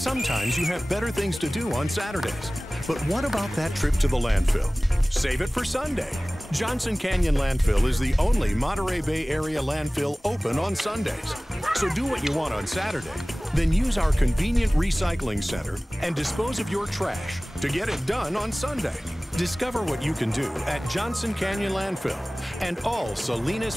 Sometimes you have better things to do on Saturdays. But what about that trip to the landfill? Save it for Sunday. Johnson Canyon Landfill is the only Monterey Bay area landfill open on Sundays. So do what you want on Saturday, then use our convenient recycling center and dispose of your trash to get it done on Sunday. Discover what you can do at Johnson Canyon Landfill and all Salinas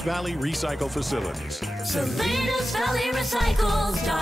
Valley Recycle facilities. SalinasValleyRecycles.org